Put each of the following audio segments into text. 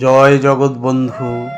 জয় জগৎ বন্ধু।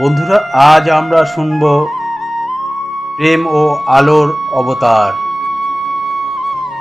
বন্ধুরা, আজ আমরা শুনব প্রেম ও আলোর অবতার।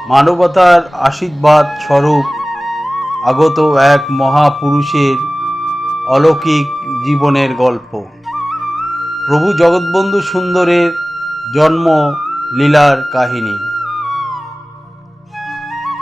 মানবতার আশীর্বাদ স্বরূপ আগত এক মহাপুরুষের অলৌকিক জীবনের গল্প। প্রভু জগৎবন্ধু সুন্দরের জন্ম লীলার কাহিনী।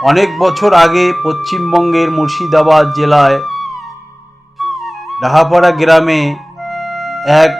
অনেক বছর আগে পশ্চিমবঙ্গের মুর্শিদাবাদ জেলায় ডাহাপাড়া গ্রামে এক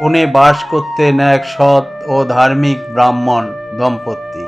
কোণে বাস করতেন এক সৎ ও ধার্মিক ব্রাহ্মণ দম্পতি।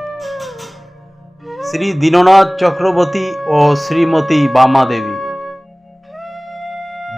শ্রী দীননাথ চক্রবর্তী ও শ্রীমতী বামাদেবী।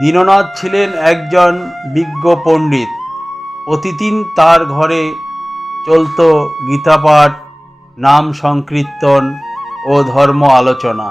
দীননাথ ছিলেন একজন বিজ্ঞ পণ্ডিত। প্রতিদিন তার ঘরে চলত গীতাপাঠ, নাম সংকীর্তন ও ধর্ম আলোচনা।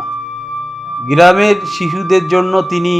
গ্রামের শিশুদের জন্য তিনি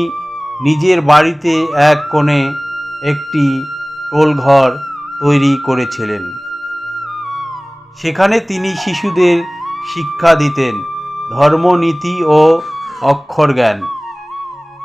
নিজের বাড়িতে এক কোণে একটি টোলঘর তৈরি করেছিলেন। সেখানে তিনি শিশুদের শিক্ষা দিতেন, ধর্মনীতি ও অক্ষর জ্ঞান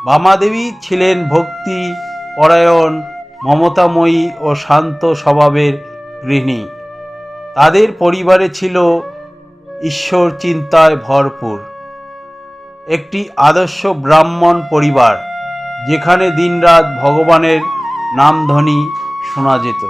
বামাদেবী ছিলেন ভক্তি, পরায়ণ, মমতাময়ী ও শান্ত স্বভাবের গৃহিণী। তাদের পরিবারে ছিল ঈশ্বর চিন্তায় ভরপুর। একটি আদর্শ ব্রাহ্মণ পরিবার। যেখানে দিনরাত ভগবানের নামধ্বনি শোনা যেত।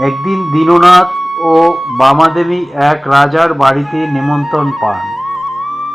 একদিন দীননাথ ও বামাদেবী এক রাজার বাড়িতে নিমন্ত্রণ পান।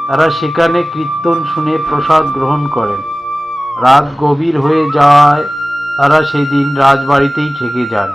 তারা সেখানে কীর্তন শুনে প্রসাদ গ্রহণ করেন। রাত গভীর হয়ে যাওয়ায় তারা সেদিন রাজবাড়িতেই থেকে যান।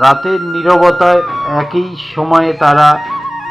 রাতের নীরবতায় একই সময়ে তারা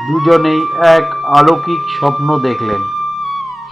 দুজনেই এক অলৌকিক স্বপ্ন দেখলেন।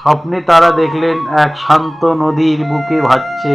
স্বপ্নে তারা দেখলেন এক শান্ত নদীর বুকে ভাসছে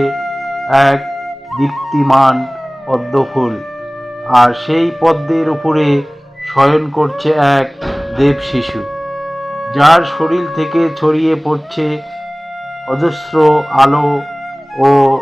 এক দীপ্তিমান পদ্মফুল। আর সেই পদ্মের উপরে শয়ন করছে এক দেব শিশু। যার শরীর থেকে ছড়িয়ে পড়ছে অজস্র আলো ও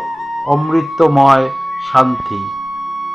অমৃতময় শান্তি।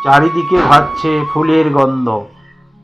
চারিদিকে ভাসছে ফুলের গন্ধ।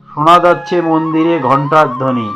শোনা যাচ্ছে মন্দিরে ঘণ্টার ধ্বনি।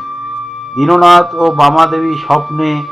দীননাথ ও বামাদেবী স্বপ্নে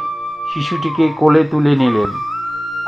শিশুটিকে কোলে তুলে নিলেন।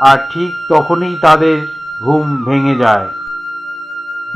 আর ঠিক তখনই তাদের ঘুম ভেঙে যায়।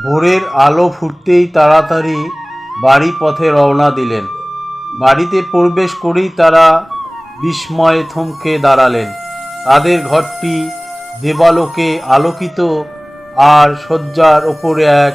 ভোরের আলো ফুটতেই তাড়াতাড়ি বাড়ি পথে রওনা দিলেন। বাড়িতে প্রবেশ করেই তারা বিস্ময়ে থমকে দাঁড়ালেন। তাদের ঘরটি দেবালোকে আলোকিত আর শয্যার ওপরে এক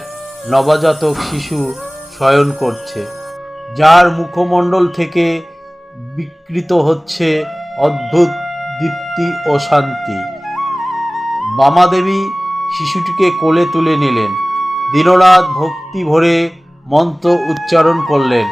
নবজাতক শিশু শয়ন করছে। যার মুখমণ্ডল থেকে বিকৃত হচ্ছে অদ্ভুত দীপ্তি ও শান্তি। বামাদেবী শিশুটিকে কোলে তুলে নিলেন। দিনরাত ভক্তি ভরে মন্ত্র উচ্চারণ করলেন,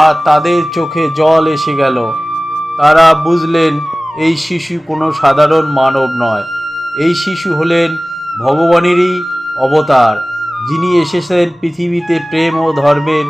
আর তাদের চোখে জল এসে গেল। তারা বুঝলেন, এই শিশু কোনো সাধারণ মানব নয়। এই শিশু হলেন ভগবানেরই অবতার, যিনি এসেছেন পৃথিবীতে প্রেম ও ধর্মের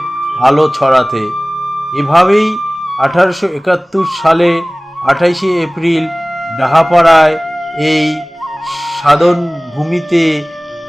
আলো ছড়াতে। এভাবেই আঠারোশো একাত্তর সালে আঠাইশে এপ্রিল ডাহাপাড়ায় এই সাধন ভূমিতে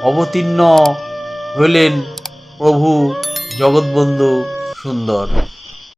অবতীর্ণ হলেন প্রভু জগৎবন্ধু সুন্দর।